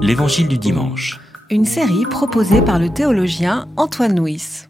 L'Évangile du dimanche. Une série proposée par le théologien Antoine Nuis.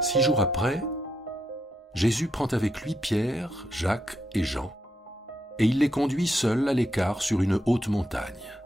Six jours après, Jésus prend avec lui Pierre, Jacques et Jean, et il les conduit seuls à l'écart sur une haute montagne.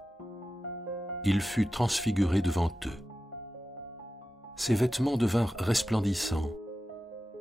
Il fut transfiguré devant eux. Ses vêtements devinrent resplendissants,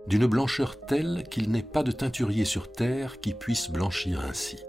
d'une blancheur telle qu'il n'est pas de teinturier sur terre qui puisse blanchir ainsi.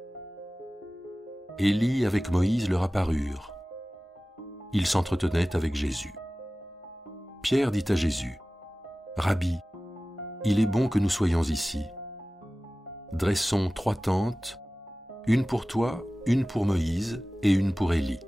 Élie avec Moïse leur apparurent. Ils s'entretenaient avec Jésus. Pierre dit à Jésus, Rabbi, il est bon que nous soyons ici. Dressons trois tentes, une pour toi, une pour Moïse et une pour Élie.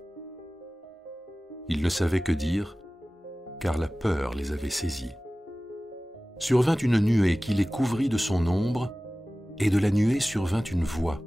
Il ne savait que dire, car la peur les avait saisis. Survint une nuée qui les couvrit de son ombre, et de la nuée survint une voix.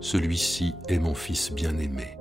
Celui-ci est mon fils bien-aimé.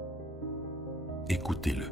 Écoutez-le.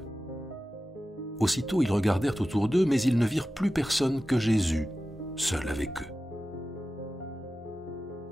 Aussitôt ils regardèrent autour d'eux, mais ils ne virent plus personne que Jésus, seul avec eux.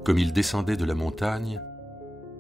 Comme ils descendaient de la montagne,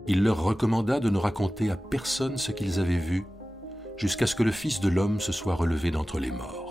il leur recommanda de ne raconter à personne ce qu'ils avaient vu, jusqu'à ce que le Fils de l'homme se soit relevé d'entre les morts.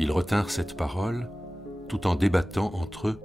Ils retinrent cette parole tout en débattant entre eux.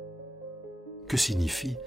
Que signifie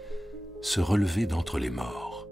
se relever d'entre les morts?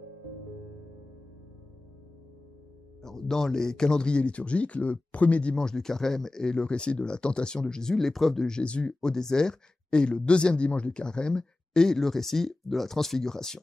Dans les calendriers liturgiques, le premier dimanche du carême est le récit de la tentation de Jésus, l'épreuve de Jésus au désert, et le deuxième dimanche du carême est le récit de la transfiguration.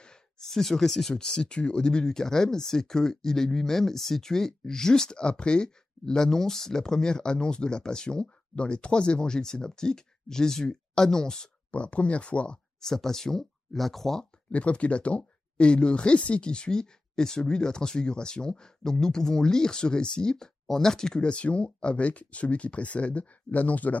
Si ce récit se situe au début du carême, c'est qu'il est lui-même situé juste après l'annonce, la première annonce de la passion. Dans les trois évangiles synoptiques, Jésus annonce pour la première fois sa passion, la croix, l'épreuve qui l'attend, et le récit qui suit et celui de la transfiguration. Donc nous pouvons lire ce récit en articulation avec celui qui précède l'annonce de la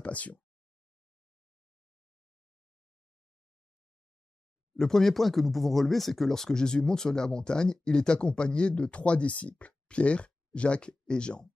passion. Le premier point que nous pouvons relever, c'est que lorsque Jésus monte sur la montagne, il est accompagné de trois disciples, Pierre, Jacques et Jean.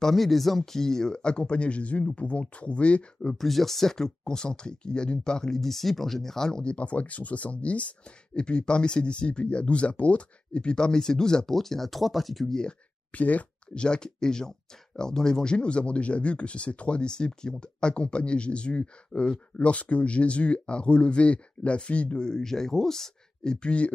Parmi les hommes qui euh, accompagnaient Jésus, nous pouvons trouver euh, plusieurs cercles concentriques. Il y a d'une part les disciples en général, on dit parfois qu'ils sont 70, et puis parmi ces disciples, il y a douze apôtres, et puis parmi ces douze apôtres, il y en a trois particulières, Pierre, Jacques et Jean. Alors dans l'évangile, nous avons déjà vu que c'est ces trois disciples qui ont accompagné Jésus euh, lorsque Jésus a relevé la fille de Jaïros. Et puis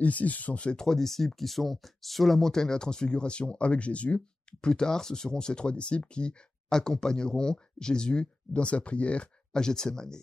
ici, ce sont ces trois disciples qui sont sur la montagne de la transfiguration avec Jésus. Plus tard, ce seront ces trois disciples qui accompagneront Jésus dans sa prière à Gethsemane.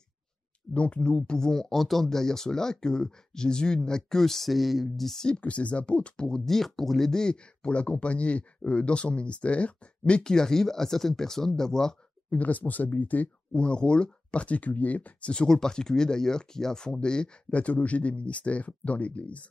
Donc nous pouvons entendre derrière cela que Jésus n'a que ses disciples, que ses apôtres pour dire, pour l'aider, pour l'accompagner euh, dans son ministère, mais qu'il arrive à certaines personnes d'avoir une responsabilité ou un rôle particulier. C'est ce rôle particulier d'ailleurs qui a fondé la théologie des ministères dans l'Église.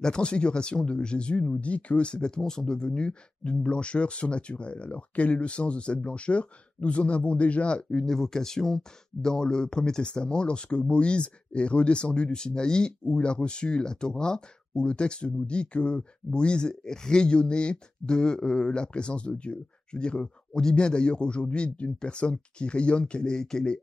La transfiguration de Jésus nous dit que ses vêtements sont devenus d'une blancheur surnaturelle. Alors quel est le sens de cette blancheur? Nous en avons déjà une évocation dans le Premier Testament lorsque Moïse est redescendu du Sinaï où il a reçu la Torah où le texte nous dit que Moïse rayonnait de euh, la présence de Dieu. Je veux dire, euh, on dit bien d'ailleurs aujourd'hui d'une personne qui rayonne qu'elle est, est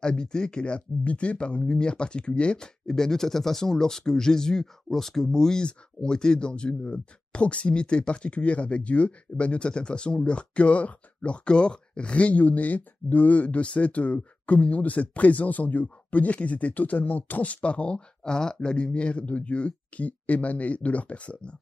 habitée, qu'elle est habitée par une lumière particulière. Et eh bien, de certaine façon, lorsque Jésus ou lorsque Moïse ont été dans une proximité particulière avec Dieu, eh bien, de certaine façon, leur cœur, leur corps rayonnait de, de cette euh, communion, de cette présence en Dieu. On peut dire qu'ils étaient totalement transparents à la lumière de Dieu qui émanait de leur personne.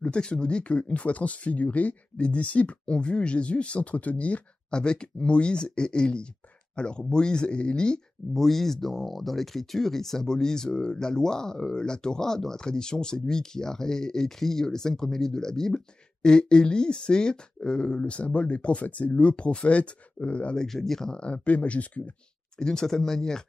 le texte nous dit qu'une fois transfigurés, les disciples ont vu Jésus s'entretenir avec Moïse et Élie. Alors Moïse et Élie, Moïse dans, l'écriture, il symbolise euh, la loi, euh, la Torah, dans la tradition c'est lui qui a écrit euh, les cinq premiers livres de la Bible, et Élie c'est le symbole des prophètes, c'est le prophète avec, j'allais dire, un, P majuscule. Et d'une certaine manière,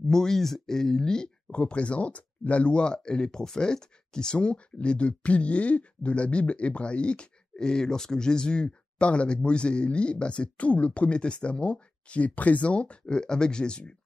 Moïse et Élie représentent la loi et les prophètes, qui sont les deux piliers de la Bible hébraïque. Et lorsque Jésus parle avec Moïse et Élie, bah, c'est tout le Premier Testament qui est présent euh, avec Jésus.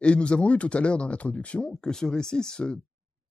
Et nous avons vu tout à l'heure dans l'introduction que ce récit se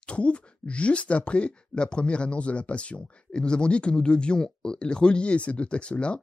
trouve juste après la première annonce de la Passion. Et nous avons dit que nous devions euh, relier ces deux textes-là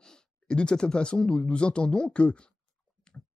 Et d'une certaine façon, nous, entendons que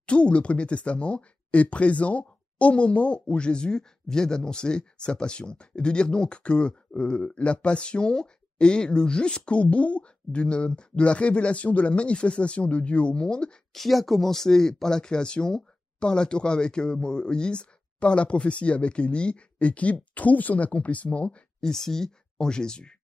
tout le Premier Testament est présent au moment où Jésus vient d'annoncer sa passion. Et de dire donc que euh, la passion est le jusqu'au bout de la révélation, de la manifestation de Dieu au monde, qui a commencé par la création, par la Torah avec euh, Moïse, par la prophétie avec Élie, et qui trouve son accomplissement ici en Jésus.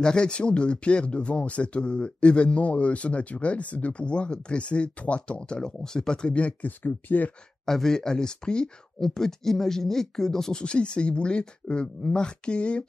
La réaction de Pierre devant cet euh, événement euh, surnaturel, c'est de pouvoir dresser trois tentes. Alors, on ne sait pas très bien qu'est-ce que Pierre avait à l'esprit. On peut imaginer que dans son souci, c'est qu'il voulait euh, marquer,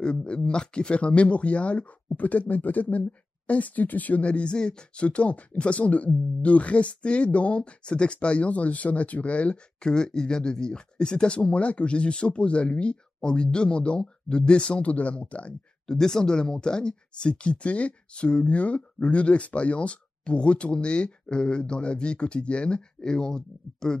marquer, faire un mémorial, ou peut-être même, peut-être même institutionnaliser ce temps, une façon de, de rester dans cette expérience, dans le surnaturel qu'il vient de vivre. Et c'est à ce moment-là que Jésus s'oppose à lui en lui demandant de descendre de la montagne de descendre de la montagne, c'est quitter ce lieu, le lieu de l'expérience, pour retourner euh, dans la vie quotidienne. Et on peut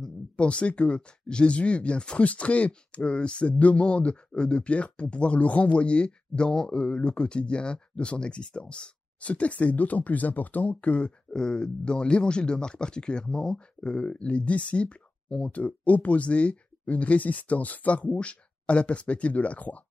penser que Jésus vient frustrer euh, cette demande euh, de Pierre pour pouvoir le renvoyer dans le quotidien de son existence. Ce texte est d'autant plus important que dans l'évangile de Marc particulièrement, les disciples ont opposé une résistance farouche à la perspective de la croix.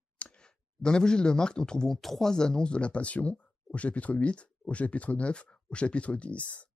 Dans l'évangile de Marc, nous trouvons trois annonces de la Passion, au chapitre 8, au chapitre 9, au chapitre 10.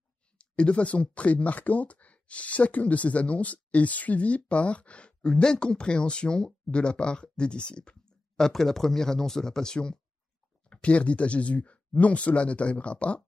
Et de façon très marquante, chacune de ces annonces est suivie par une incompréhension de la part des disciples. Après la première annonce de la Passion, Pierre dit à Jésus, non, cela ne t'arrivera pas.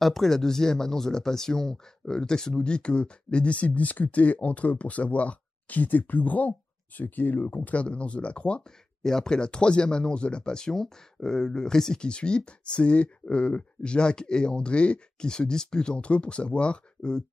Après la deuxième annonce de la Passion, euh, le texte nous dit que les disciples discutaient entre eux pour savoir qui était plus grand, ce qui est le contraire de l'annonce de la croix. Et après la troisième annonce de la Passion, euh, le récit qui suit, c'est euh, Jacques et André qui se disputent entre eux pour savoir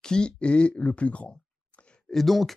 qui est le plus grand. Et donc,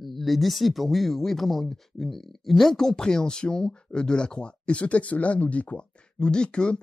les disciples ont eu oui, vraiment une, incompréhension de la croix. Et ce texte-là nous dit quoi? Nous dit que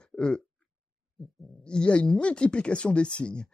il y a une multiplication des signes.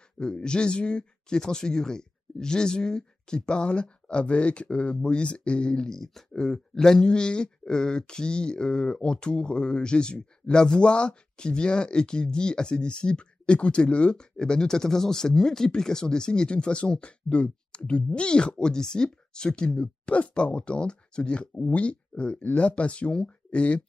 Jésus qui est transfiguré, Jésus qui parle avec euh, Moïse et Élie, euh, la nuée euh, qui entoure Jésus, la voix qui vient et qui dit à ses disciples écoutez-le, et eh ben d'une certaine façon cette multiplication des signes est une façon de dire aux disciples ce qu'ils ne peuvent pas entendre, se dire oui, la passion est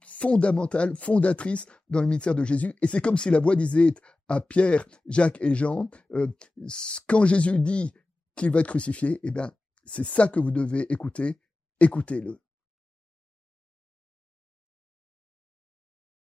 fondamentale, fondatrice dans le ministère de Jésus. Et c'est comme si la voix disait à Pierre, Jacques et Jean, quand Jésus dit qu'il va être crucifié, eh bien, c'est ça que vous devez écouter. Écoutez-le.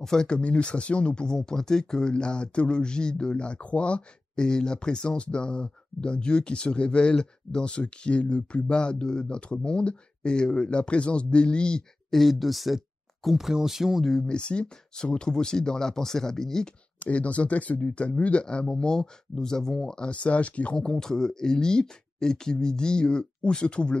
Enfin, comme illustration, nous pouvons pointer que la théologie de la croix est la présence d'un Dieu qui se révèle dans ce qui est le plus bas de notre monde, et euh, la présence d'Élie et de cette compréhension du Messie se retrouve aussi dans la pensée rabbinique. Et dans un texte du Talmud, à un moment, nous avons un sage qui rencontre euh, Élie et qui lui dit euh, où se trouve le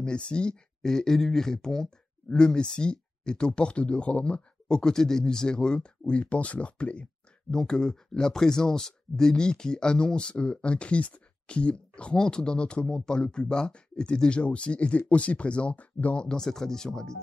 Messie, et Élie lui répond le Messie est aux portes de Rome, aux côtés des miséreux, où ils pensent leur plaie. Donc euh, la présence d'Élie qui annonce un Christ qui rentre dans notre monde par le plus bas était déjà aussi était aussi présent dans, dans cette tradition rabbinique.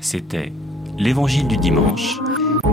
C'était L'Évangile du dimanche.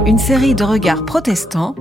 Une série de regards protestants.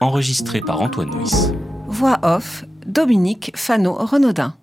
Enregistrée par Antoine Nuis. Voix off, Dominique Fano-Renaudin.